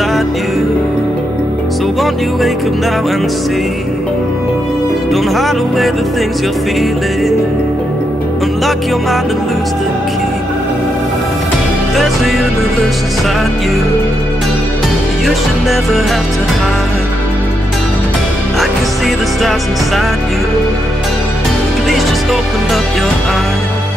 Inside you. So won't you wake up now and see? Don't hide away the things you're feeling. Unlock your mind and lose the key. There's a universe inside you. You should never have to hide. I can see the stars inside you.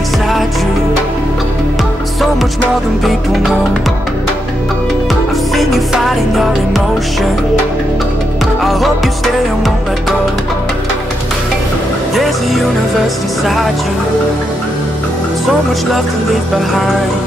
Inside you. So much more than people know. I've seen you fighting your emotion. I hope you stay and won't let go. There's a universe inside you. So much love to leave behind.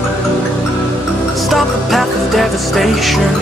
Stop the path of devastation.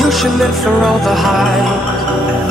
You should live for all the highs.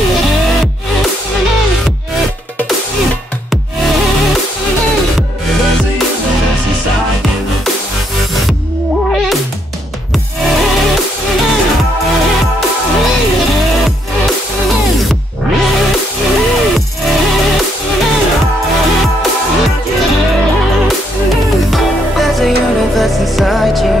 Inside you.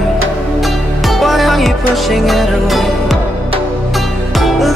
Why are you pushing it away?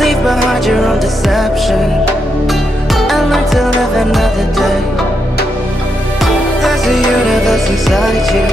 Leave behind your own deception and learn to live another day. There's a universe inside you,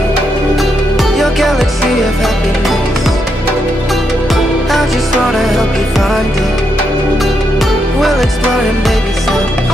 your galaxy of happiness. I just wanna help you find it. We'll explore in baby steps.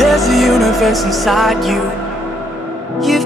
There's a universe inside you.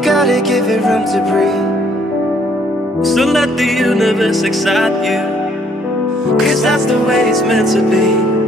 You've gotta give it room to breathe. So let the universe excite you. Cause that's the way it's meant to be.